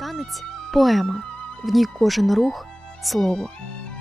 Танець поема, в ній кожен рух слово.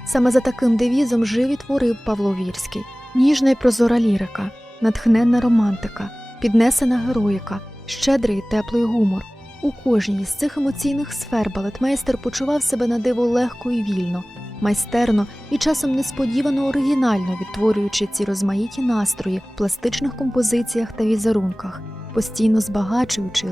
Саме за таким девізом жив і творив Павло Вірський. Ніжна й прозора лірика, натхненна романтика, піднесена героїка, щедрий і теплий гумор. У кожній з цих емоційних сфер балетмейстер почував себе на диво легко і вільно, майстерно і часом несподівано оригінально відтворюючи ці розмаїті настрої в пластичних композиціях та візерунках, постійно збагачуючи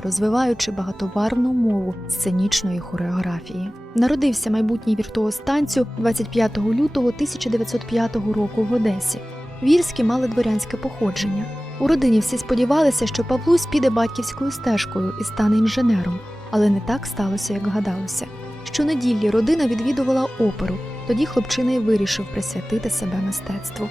розвиваючи багатоварну мову сценічної хореографії. Народився майбутній віртуоз танцю 25 лютого 1905 року в Одесі. Вірські мали дворянське походження. У родині всі сподівалися, що Павлусь піде батьківською стежкою і стане інженером, але не так сталося, як гадалося. Щонеділі родина відвідувала оперу. Тоді хлопчина й вирішив присвятити себе мистецтву.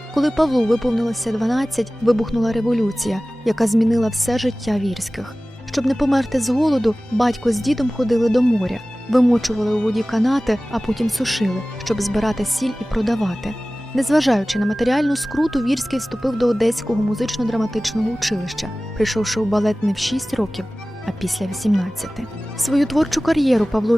Коли Павлу виповнилося 12, вибухнула революція, яка змінила все життя вірських. Щоб не померти з голоду, батько з дідом ходили до моря, вимочували у воді канати, а потім сушили, щоб збирати сіль і продавати. Незважаючи на матеріальну скруту, Вірський вступив до Одеського музично-драматичного училища, прийшовши у балет не в 6 років, а після 18. Свою творчу кар'єру Павло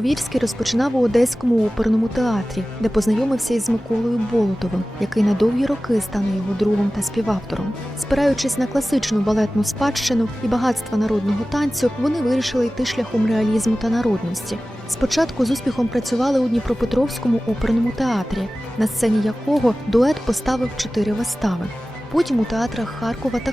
Вірський розпочинав у Одеському оперному театрі, де познайомився із Миколою Болотовим, який на довгі роки стане його другом та співавтором. Спираючись на класичну балетну спадщину і багатства народного танцю, вони вирішили йти шляхом реалізму та народності. Спочатку з успіхом працювали у Дніпропетровському оперному театрі, на сцені якого дует поставив чотири вистави. Потім у театрах Харкова та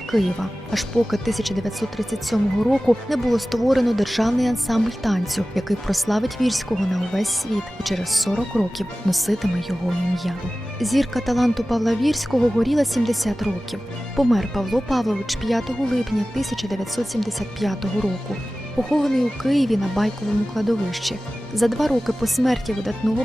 Києва, аж поки 1937 року не було створено державний ансамбль танцю, який прославить вірського на увесь світ і через 40 років носитиме його ім'я. Зірка таланту Павла Вірського горіла 70 років. Помер Павло Павлович 5 липня 1975 року. Похований у Києві на байковому кладовищі. За два роки по смерті видатного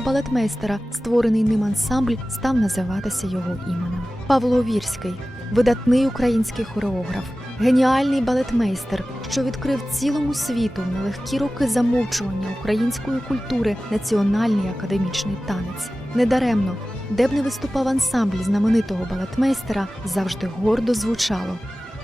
балетмейстера створений ним ансамбль став називатися його іменем. Павло Вірський видатний український хореограф, геніальний балетмейстер, що відкрив цілому світу на легкі роки замовчування української культури національний академічний танець. Недаремно, де б не виступав ансамбль знаменитого балетмейстера, завжди гордо звучало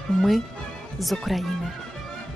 Ми з України.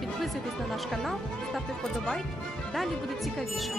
Підписуйтесь на наш канал, ставте вподобайки. Далі буде цікавіше.